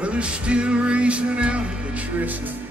Well, they're still racing out at the trestles.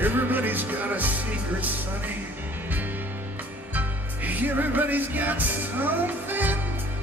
Everybody's got a secret, Sonny. Everybody's got something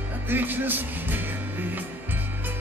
that they just can't be.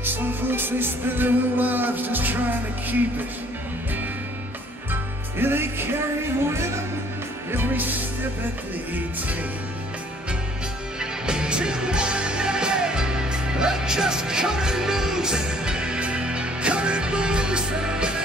Some folks, they spend their whole lives just trying to keep it. And they carry it with them every step that they take. Till one day, they just cut it loose. Cut it loose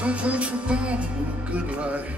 Some folks were born with a good life.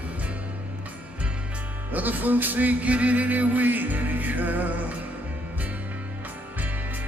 Other folks, they get it anyway, anyhow.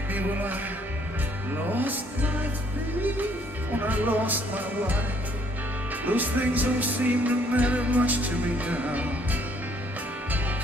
Me, well, I lost my faith when I lost my life. Those things don't seem to matter much to me now.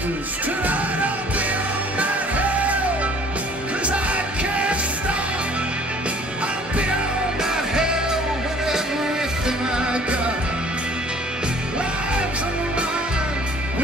Cause tonight I'll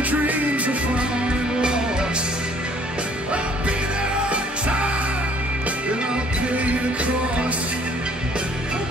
dreams are lost. I'll be there on time, and I'll pay the cost.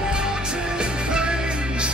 Wanting things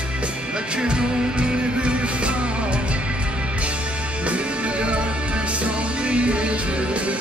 that can only be found in the darkness the